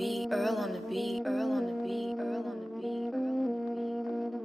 beat, Earl on the beat, Earl on the beat, Earl on the beat, Earl on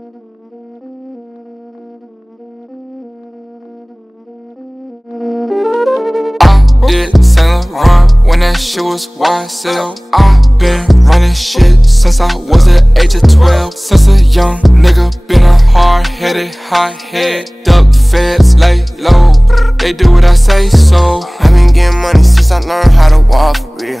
I did Saint Laurent when that shit was YSL. I been running shit since I was the age of 12. Since a young nigga, been a hard headed, hot head. Duck feds, lay low. They do what I say so. i been getting money since I learned how to walk for real.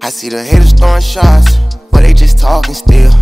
I see the haters throwing shots, but they just talking still.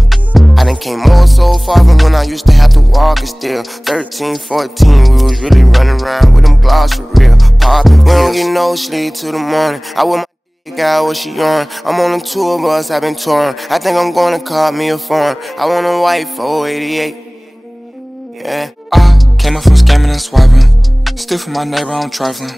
I done came more so far from when I used to have to walk and still. 13, 14, we was really running around with them Glocks for real. Popping, we don't get no sleep till the morning. I with my dick out what she on. I'm on a tour bus, I've been touring I think I'm gonna call me a foreign. I want a white 488 Yeah. I came up from scamming and swiping Still my neighbor, I'm trifling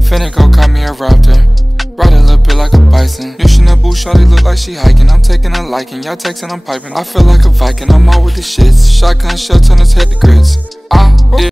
Finna go call me a raptor Ride a little bit like a bison. You shouldn't boo shawty look like she hiking. I'm taking a liking. Y'all texting, I'm piping. I feel like a Viking. I'm all with the shits. Shotgun shell turn his head to grits.